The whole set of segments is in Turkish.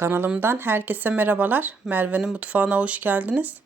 Kanalımdan herkese merhabalar. Merve'nin mutfağına hoş geldiniz.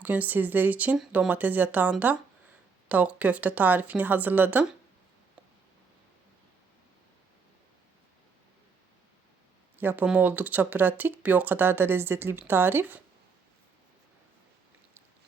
Bugün sizler için domates yatağında tavuk köfte tarifini hazırladım. Yapımı oldukça pratik, bir o kadar da lezzetli bir tarif.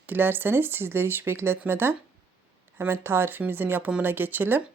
Dilerseniz sizleri hiç bekletmeden hemen tarifimizin yapımına geçelim.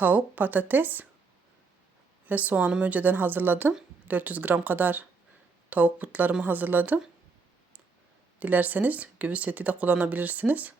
Tavuk, patates ve soğanımı önceden hazırladım. 400 gram kadar tavuk butlarımı hazırladım. Dilerseniz göğüs eti de kullanabilirsiniz.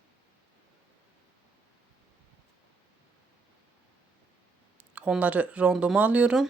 Onları rondoma alıyorum.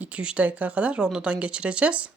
2-3 dakika kadar rondodan geçireceğiz.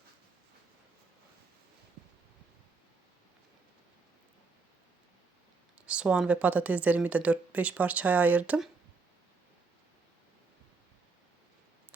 Soğan ve patateslerimi de 4-5 parçaya ayırdım.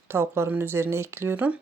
Tavuklarımın üzerine ekliyorum.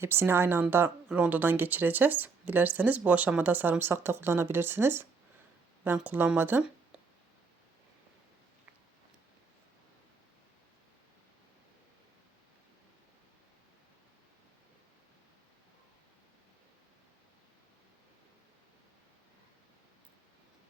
Hepsini aynı anda rondodan geçireceğiz. Dilerseniz bu aşamada sarımsak da kullanabilirsiniz. Ben kullanmadım.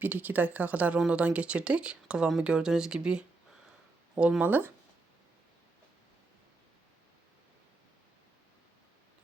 Bir iki dakika kadar rondodan geçirdik. Kıvamı gördüğünüz gibi olmalı.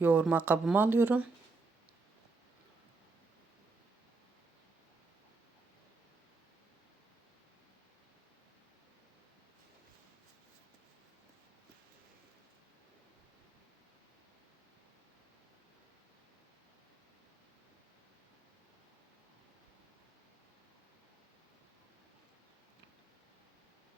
Yoğurma kabıma alıyorum.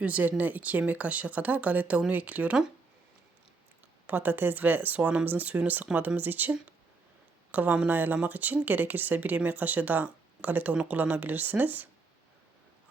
Üzerine 2 yemek kaşığı kadar galeta unu ekliyorum. Patates ve soğanımızın suyunu sıkmadığımız için kıvamını ayarlamak için gerekirse 1 yemek kaşığı da galeta unu kullanabilirsiniz.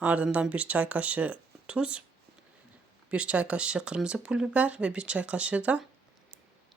Ardından 1 çay kaşığı tuz, 1 çay kaşığı kırmızı pul biber ve 1 çay kaşığı da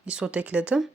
isot ekledim.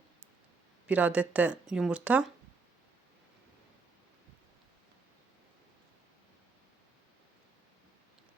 1 adet de yumurta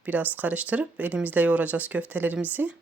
Biraz karıştırıp elimizle yoğuracağız köftelerimizi.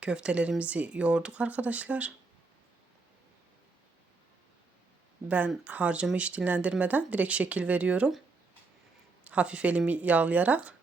Köftelerimizi yoğurduk arkadaşlar. Ben harcımı hiç dinlendirmeden direkt şekil veriyorum. Hafif elimi yağlayarak.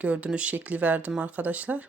Gördüğünüz şekli verdim arkadaşlar.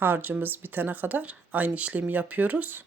Harcımız bitene kadar aynı işlemi yapıyoruz.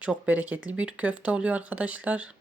Çok bereketli bir köfte oluyor arkadaşlar.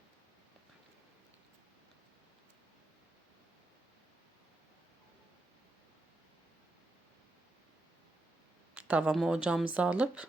Tavamı ocağımıza alıp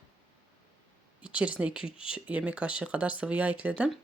içerisine 2-3 yemek kaşığı kadar sıvı yağ ekledim.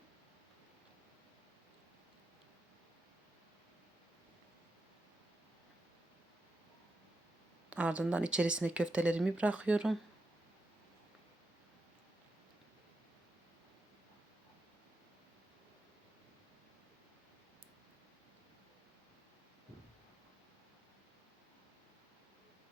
Ardından içerisine köftelerimi bırakıyorum.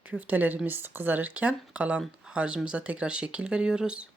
Köftelerimiz kızarırken kalan harcımıza tekrar şekil veriyoruz.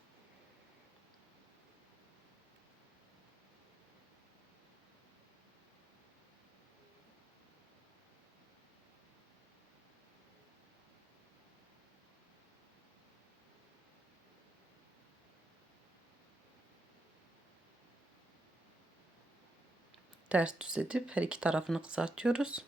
ters düz edip her iki tarafını kızartıyoruz.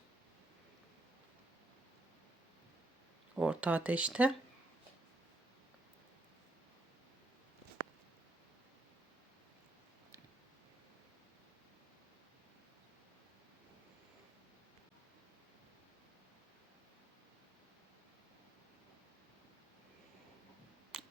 Orta ateşte.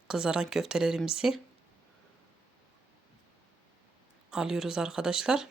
Kızaran köftelerimizi alıyoruz arkadaşlar.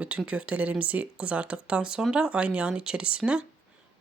Bütün köftelerimizi kızarttıktan sonra aynı yağın içerisine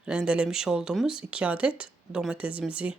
rendelemiş olduğumuz 2 adet domatesimizi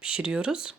pişiriyoruz.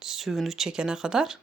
Suyunu çekene kadar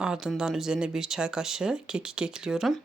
Ardından üzerine bir çay kaşığı kekik ekliyorum.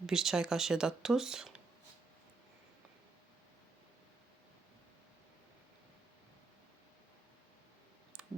Bir çay kaşığı da tuz.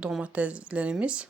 Domateslerimiz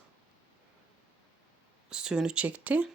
suyunu çekti.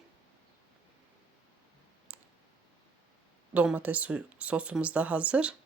Domates sosumuz da hazır.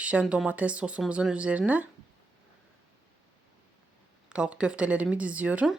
Pişen domates sosumuzun üzerine tavuk köftelerimi diziyorum.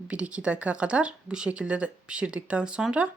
Bir iki dakika kadar bu şekilde de pişirdikten sonra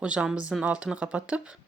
ocağımızın altını kapatıp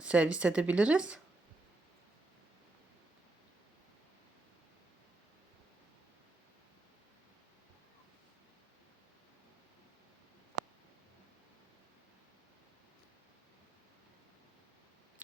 servis edebiliriz.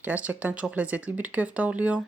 Gerçekten çok lezzetli bir köfte oluyor.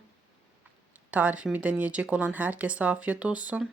Tarifimi deneyecek olan herkese afiyet olsun.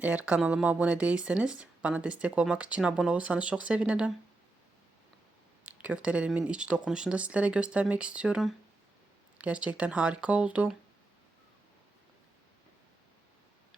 Eğer kanalıma abone değilseniz bana destek olmak için abone olursanız çok sevinirim. Köftelerimin iç dokunuşunu da sizlere göstermek istiyorum. Gerçekten harika oldu.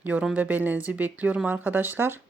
Yorum ve beğenilerinizi bekliyorum arkadaşlar.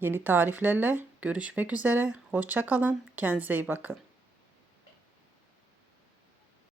Yeni tariflerle görüşmek üzere. Hoşçakalın. Kendinize iyi bakın.